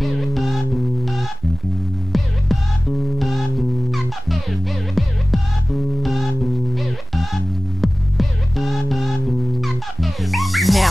Now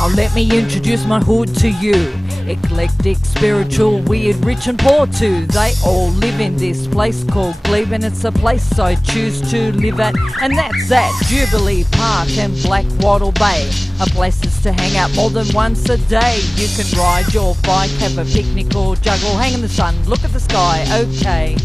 let me introduce my hood to you. Eclectic, spiritual, weird, rich and poor too. They all live in this place called Glebe and it's a place I choose to live at. And that's at Jubilee Park and Blackwattle Bay. A places to hang out more than once a day. You can ride your bike, have a picnic or juggle, hang in the sun, look at the sky, okay.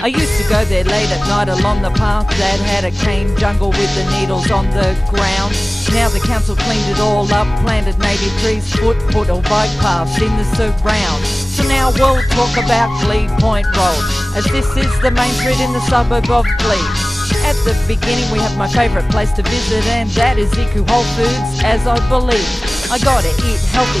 I used to go there late at night along the path that had a cane jungle with the needles on the ground. Now the council cleaned it all up, planted native trees, foot, foot or bike paths in the surround. So now we'll talk about Glebe Point Road, as this is the main street in the suburb of Glebe. At the beginning we have my favourite place to visit and that is Iku Whole Foods as I believe. I gotta eat healthy,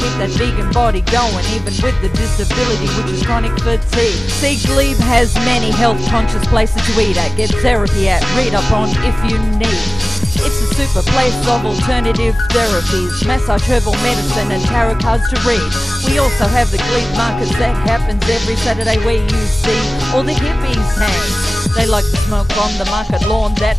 keep that vegan body going even with the disability which is chronic fatigue. See Glebe has many health conscious places to eat at, get therapy at, read up on if you need. It's a super place of alternative therapies, massage, herbal medicine, and tarot cards to read. We also have the Glebe Markets that happens every Saturday where you see all the hippies hang. They like to smoke on the market lawn, that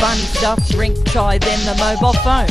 funny stuff, drink chai, then the mobile phone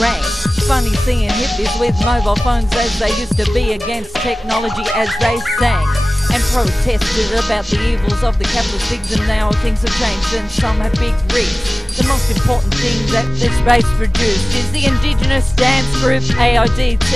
rang. Funny seeing hippies with mobile phones as they used to be against technology as they sang and protested about the evils of the capitalist and now things have changed and some have big rigs. The most important thing that this race produced is the indigenous dance group AIDT.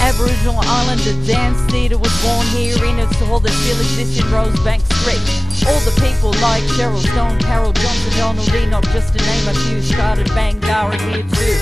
Aboriginal Islander Dance Theatre was born here in its all that still exists in Rosebank Street. All the people like Cheryl Stone, Carol Johnson, Donald Enoch, just to name a few, started Bangarra here too.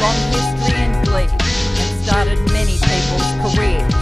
Long history and Glebe, and started many people's careers.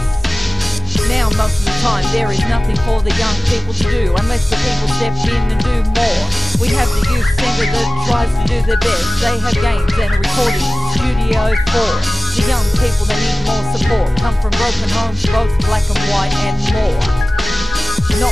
Now most of the time there is nothing for the young people to do unless the people step in and do more. We have the youth centre that tries to do their best. They have games and a recording studio for the young people that need more support. Come from broken homes, both black and white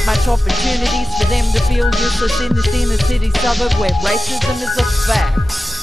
much opportunities for them to feel useless in this inner city suburb where racism is a fact.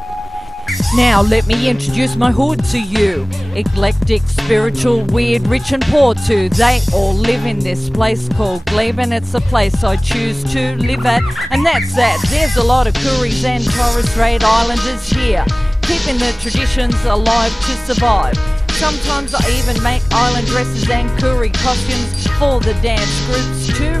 Now let me introduce my hood to you. Eclectic, spiritual, weird, rich and poor too. They all live in this place called Glebe it's a place I choose to live at. And that's that. There's a lot of Kooris and Torres Strait Islanders here. Keeping the traditions alive to survive. Sometimes I even make island dresses and Koori costumes for the dance groups to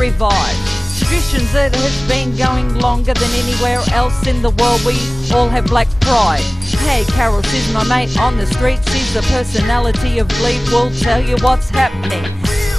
revive traditions that have been going longer than anywhere else in the world. We all have black pride. Hey, Carol, she's my mate on the street. She's the personality of Glebe. We'll tell you what's happening.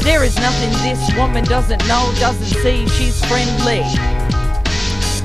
There is nothing this woman doesn't know, doesn't see. She's friendly.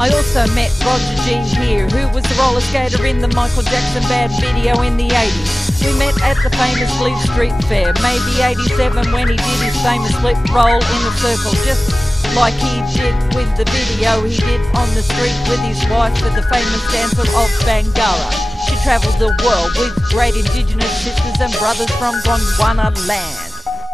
I also met Roger G here, who was the roller skater in the Michael Jackson Bad video in the 80s. We met at the famous Glebe Street Fair, maybe 87 when he did his famous flip roll in a circle, just like he did with the video he did on the street with his wife for the famous dancer of Bangarra. She travelled the world with great indigenous sisters and brothers from Gondwana land.